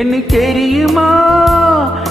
என்ன தெரியுமா?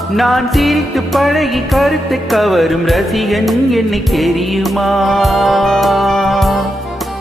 நான் சிரித்து பழகி கருத்தை கவரும் ரசிகன் என்னை தெரியுமா?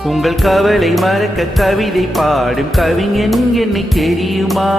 உங்கள் கவலை மறக்க கவிதை பாடும் கவிஞன் என்னை தெரியுமா?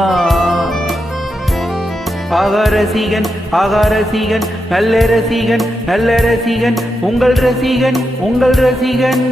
ஆகா ரசிகன் ஆகா ரசிகன் நல்ல ரசிகன் நல்ல ரசிகன் உங்கள் ரசிகன் உங்கள் ரசிகன்.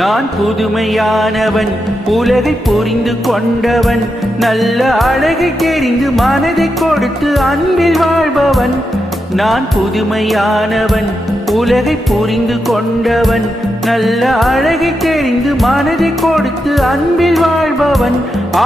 நான் புதுமையானவன் உலகை புரிந்து கொண்டவன் நல்ல அழகை தெரிந்து மனதை கொடுத்து அன்பில் வாழ்பவன். நான் புதுமையானவன் உலகை புரிந்து கொண்டவன் நல்ல அழகை தெரிந்து மனதை கொடுத்து அன்பில் வாழ்பவன்.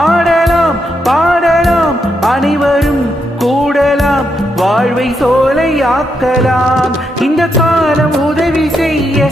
ஆடலாம் பாடலாம் அனைவரும் கூடலாம் வாழ்வை சோலையாக்கலாம். இந்த காலம் உதவி செய்ய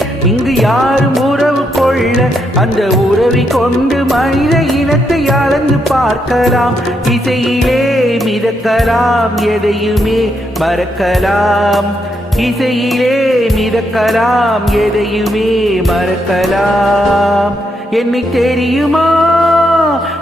யாரும் உறவு கொள்ள அந்த உறவி கொண்டு மனித இனத்தை அளந்து பார்க்கலாம். இசையிலே மிதக்கலாம் எதையுமே மறக்கலாம். இசையிலே மிதக்கலாம் எதையுமே மறக்கலாம். என்னை தெரியுமா?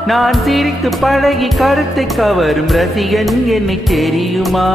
நான் சிரித்து பழகி கருத்தை கவரும் ரசிகன் என்னை தெரியுமா?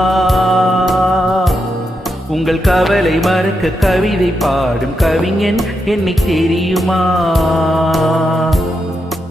உங்கள் கவலை மறக்க கவிதை பாடும் கவிஞன் என்னை தெரியுமா?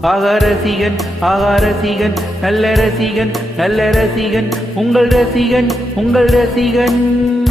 ஆகா ரசிகன் ஆகா ரசிகன் நல்ல ரசிகன் நல்ல ரசிகன் உங்கள் ரசிகன் உங்கள் ரசிகன்.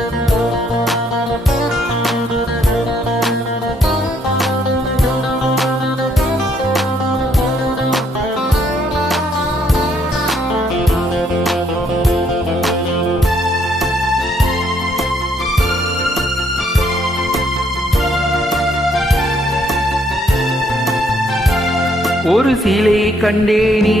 ஒரு சிலையை கண்டேனே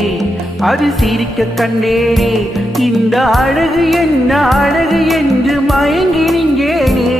அது சிரிக்க கண்டேனே இந்த அழகு என்ன அழகு என்று மயங்கி நின்றேனே.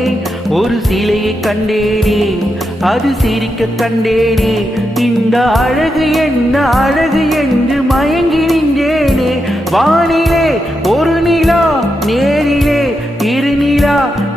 ஒரு சிலையை கண்டேனே அது சிரிக்க கண்டேனே இந்த அழகு என்ன அழகு என்று மயங்கி நின்றேனே. வானே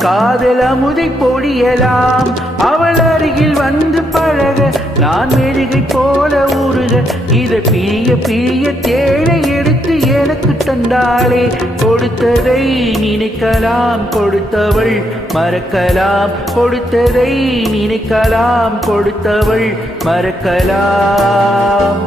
காதல் அமுதை பொழியலாம். அவள் அருகில் வந்து பழக நான் மெழுகை போல உருக இதை பிரிய பிரிய தேனை எடுத்து எனக்கு தந்தாளே. கொடுத்ததை நினைக்கலாம் கொடுத்தவள் மறக்கலாம். கொடுத்ததை நினைக்கலாம் கொடுத்தவள் மறக்கலாம்.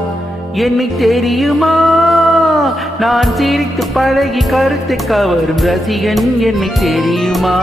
என்னை தெரியுமா? நான் சிரித்து பழகி கருத்தை கவரும் ரசிகன் என்னை தெரியுமா?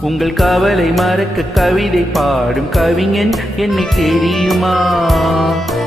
உங்கள் கவலை மறக்க கவிதை பாடும் கவிஞன் என்னை தெரியுமா?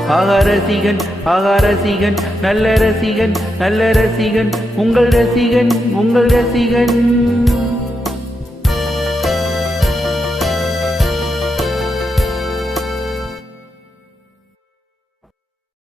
ஆகா ரசிகன் ஆகா ரசிகன் நல்ல ரசிகன் நல்ல ரசிகன் உங்கள் ரசிகன் உங்கள் ரசிகன்.